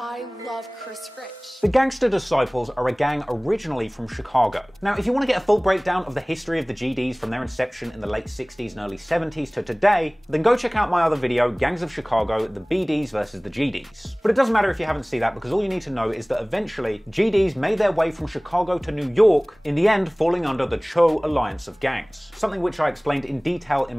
I love Chris Rich. The Gangster Disciples are a gang originally from Chicago. Now, if you want to get a full breakdown of the history of the GDs from their inception in the late 60s and early 70s to today, then go check out my other video, Gangs of Chicago, the BDs versus the GDs. But it doesn't matter if you haven't seen that because all you need to know is that eventually GDs made their way from Chicago to New York, in the end falling under the Cho Alliance of Gangs, something which I explained in detail in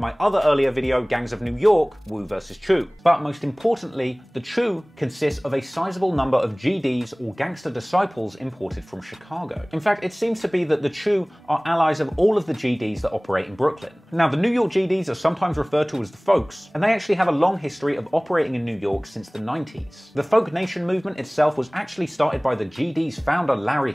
my other earlier video, Gangs of New York, Wu versus Chu. But most importantly, the Chu consists of a sizable number of GDs or gangster disciples imported from Chicago. In fact, it seems to be that the Chu are allies of all of the GDs that operate in Brooklyn. Now, the New York GDs are sometimes referred to as the Folks, and they actually have a long history of operating in New York since the 90s. The Folk Nation movement itself was actually started by the GD's founder Larry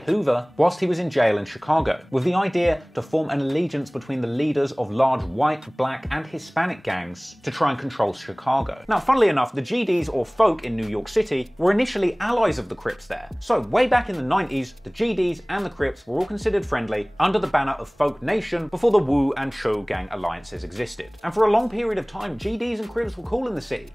Hoover whilst he was in jail in Chicago, with the idea to form an allegiance between the leaders of large white, black, and Hispanic gangs to try and control Chicago. Now, funnily enough, the GDs or Folk in New York City were initially allies of the Crips there. So way back in the 90s, the GDs and the Crips were all considered friendly under the banner of Folk Nation before the Wu and Cho gang alliances existed. And for a long period of time, GDs and Crips were cool in the city.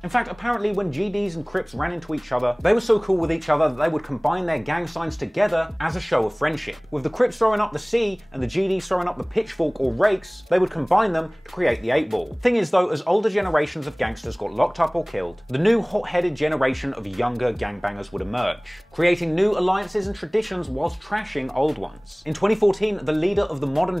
In fact, apparently when GDs and Crips ran into each other, they were so cool with each other that they would combine their gang signs together as a show of friendship. With the Crips throwing up the C and the GDs throwing up the pitchfork or rakes, they would combine them to create the 8 ball. Thing is though, as older generations of gangsters got locked up or killed, the new hot-headed generation of younger gangbangers would emerge, creating new alliances and traditions whilst trashing old ones. In 2014, the leader of the modern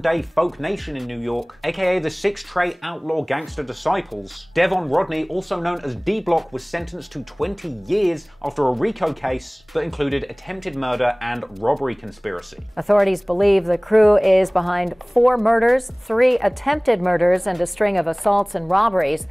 day folk nation in New York, aka the Six Trey Outlaw Gangster Disciples, Devon Rodney, also known as D Block, was sentenced to 20 years after a RICO case that included attempted murder and robbery conspiracy. Authorities believe the crew is behind four murders, three attempted murders, and a string of assaults and robberies.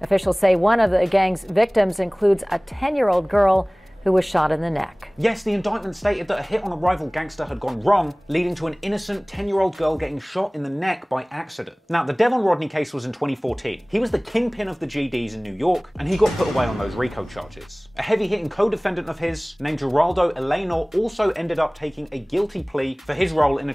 Officials say one of the gang's victims includes a 10 year old girl who was shot in the neck. Yes, the indictment stated that a hit on a rival gangster had gone wrong, leading to an innocent 10 year old girl getting shot in the neck by accident. Now, the Devon Rodney case was in 2014. He was the kingpin of the GDs in New York, and he got put away on those RICO charges. A heavy hitting co defendant of his, named Geraldo Eleanor, also ended up taking a guilty plea for his role in a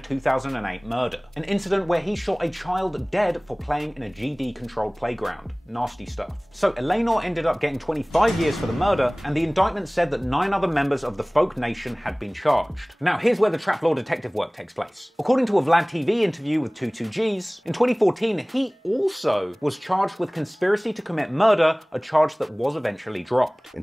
2008 murder. An incident where he shot a child dead for playing in a GD controlled playground. Nasty stuff. So, Eleanor ended up getting 25 years for the murder, and the indictment said that that nine other members of the Folk Nation had been charged. Now, here's where the Trap Lore detective work takes place. According to a Vlad TV interview with 22Gz, in 2014, he also was charged with conspiracy to commit murder, a charge that was eventually dropped. In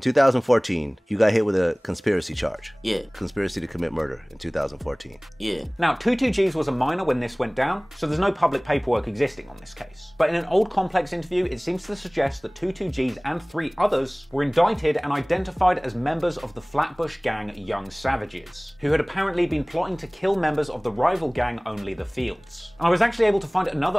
2014, you got hit with a conspiracy charge. Yeah. Conspiracy to commit murder in 2014. Yeah. Now, 22Gz was a minor when this went down, so there's no public paperwork existing on this case. But in an old complex interview, it seems to suggest that 22Gz and three others were indicted and identified as members members of the Flatbush gang Young Savages, who had apparently been plotting to kill members of the rival gang Only the Fields. I was actually able to find another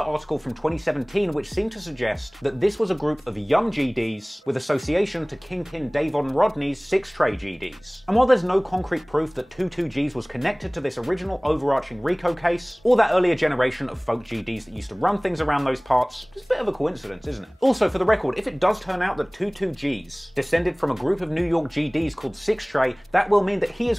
article from 2017 which seemed to suggest that this was a group of young GDs with association to Kingpin Davon Rodney's six tray GDs. And while there's no concrete proof that 22Gz was connected to this original overarching RICO case, or that earlier generation of folk GDs that used to run things around those parts, it's a bit of a coincidence, isn't it? Also, for the record, if it does turn out that 22Gz descended from a group of New York GDs called Six Trey, that will mean that he is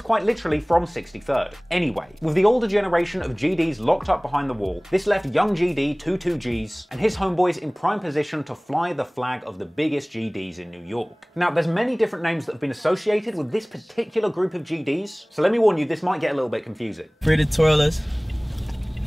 quite literally from 63rd. Anyway, with the older generation of GDs locked up behind the wall, this left young GD 22Gz and his homeboys in prime position to fly the flag of the biggest GDs in New York. Now, there's many different names that have been associated with this particular group of GDs, so let me warn you, this might get a little bit confusing. Free the twirlers,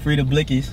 free the blickies.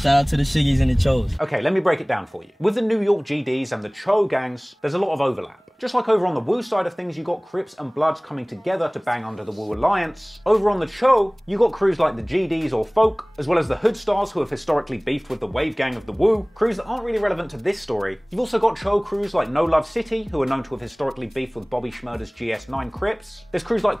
Shout out to the Shiggies and the Chos. Okay, let me break it down for you. With the New York GDs and the Cho gangs, there's a lot of overlap. Just like over on the Wu side of things, you got Crips and Bloods coming together to bang under the Wu Alliance. Over on the Cho, you got crews like the GDs or Folk, as well as the Hood Stars who have historically beefed with the Wave Gang of the Wu, crews that aren't really relevant to this story. You've also got Cho crews like No Love City, who are known to have historically beefed with Bobby Shmurda's GS9 Crips. There's crews like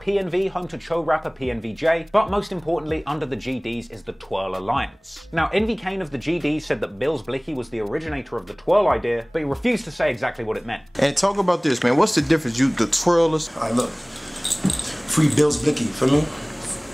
PNV, home to Cho rapper PNVJ, but most importantly, under the GDs is the Twirl Alliance. Now, Envy Kane of the GDs said that Bills Blicky was the originator of the Twirl idea, but he refused to say exactly what it meant. And talk about this, man. What's the difference? You the twirlers. I look. Free Bills Blicky, for me.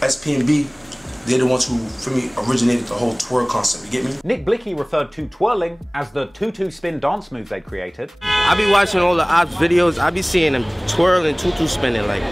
SPNB, they're the ones who, for me, originated the whole twirl concept. You get me? Nick Blicky referred to twirling as the tutu spin dance move they created. I be watching all the ops videos. I be seeing them twirling, tutu spinning like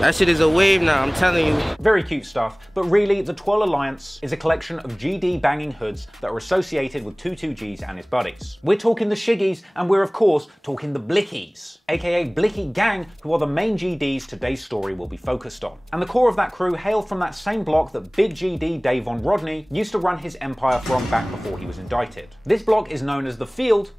That shit is a wave now, I'm telling you. Very cute stuff, but really, the Twirl Alliance is a collection of GD banging hoods that are associated with 22Gz and his buddies. We're talking the Shiggies, and we're of course talking the Blickies, aka Blicky Gang, who are the main GDs today's story will be focused on. And the core of that crew hail from that same block that Big GD Davon Rodney used to run his empire from back before he was indicted. This block is known as the Field,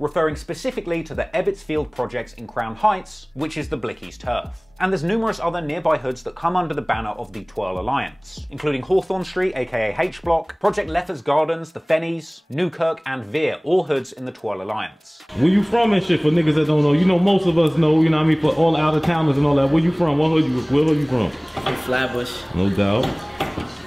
referring specifically to the Ebbets Field projects in Crown Heights, which is the Blickies' turf. And there's numerous other nearby hoods that come under the banner of the Twirl Alliance, including Hawthorne Street, aka H Block, Prospect Lefferts Gardens, the Fennies, Newkirk, and Veer, all hoods in the Twirl Alliance. Where you from and shit for niggas that don't know? You know most of us know, you know what I mean, for all out of towners and all that. Where you from? What hood you where hood you from? From Flatbush, No doubt.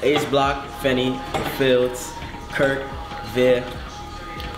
H Block, Fenny, Fields, Kirk, Veer.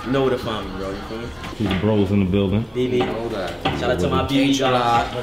Know where to find me, bro. You feel me? See the bros in the building. BB. Shout out to my BB guys,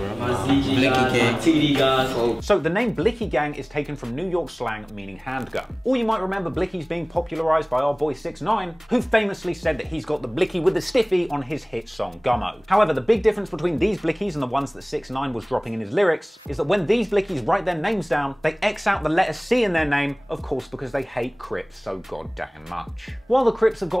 my ZG guys, my TD guys. So the name Blicky Gang is taken from New York slang meaning handgun. Or you might remember Blickies being popularized by our boy 6 9 who famously said that he's got the Blicky with the stiffy on his hit song Gummo. However, the big difference between these Blickies and the ones that 6 9 was dropping in his lyrics is that when these Blickies write their names down, they X out the letter C in their name, of course because they hate Crips so goddamn much. While the Crips have got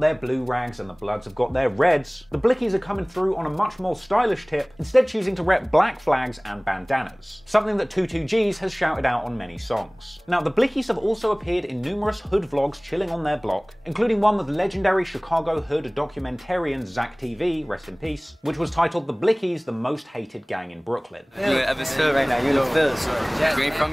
their blue rags and the Bloods have got their reds, the Blickies are coming through on a much more stylish tip, instead choosing to rep black flags and bandanas, something that 22Gz has shouted out on many songs. Now, the Blickies have also appeared in numerous hood vlogs chilling on their block, including one with legendary Chicago hood documentarian Zack TV, rest in peace, which was titled The Blickies, the most hated gang in Brooklyn. You in Ebbets Field right now, you in the fields. If you ain't from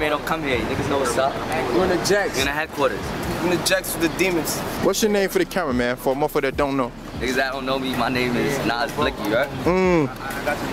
here, don't come here. You niggas know what's up. We're in the Jacks. You in the headquarters. in the Jacks with the demons. What's your name for the camera, man? For a motherfucker that don't know. Niggas that don't know me, my name is Nas Blicky, right? Mmm.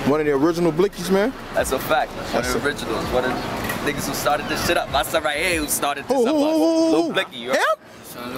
One of the original Blickies, man. That's a fact. One of the originals. One of the niggas who started this shit up. My son right here who started this Who, up. who, who, who, Lil who? Blicky, right? Him?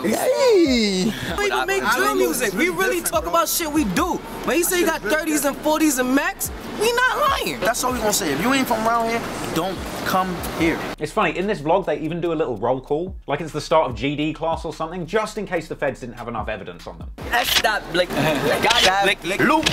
Hey! We even make drill music. We really talk about shit we do. When he say he got 30s and 40s and max, we not lying. That's all we gonna say. If you ain't from around here, don't come here. It's funny, in this vlog they even do a little roll call, like it's the start of GD class or something, just in case the feds didn't have enough evidence on them. That's not Blicky. Got it, Blicky. Luke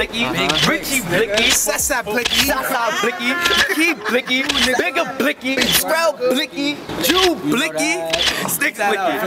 Blicky. Stone Blicky. Richie Blicky. Sasa Blicky. Sasa Blicky. Key Blicky. Bigger Blicky. Sprout Blicky. Jew Blicky. Sticks Blicky.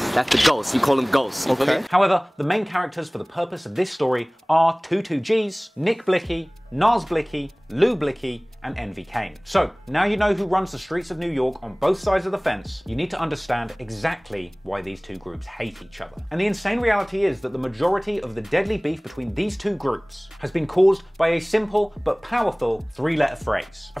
That's the ghost. You call him ghost. Okay. However, the main characters for the purpose of this story are 22Gz, Nick Blicky, Nas Blicky, Lou Blicky, and Envy Kane. So, now you know who runs the streets of New York on both sides of the fence, you need to understand exactly why these two groups hate each other. And the insane reality is that the majority of the deadly beef between these two groups has been caused by a simple but powerful three letter phrase. A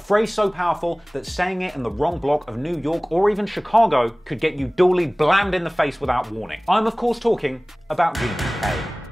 phrase so powerful that saying it in the wrong block of New York or even Chicago could get you duly blammed in the face without warning. I'm, of course, talking about DPK.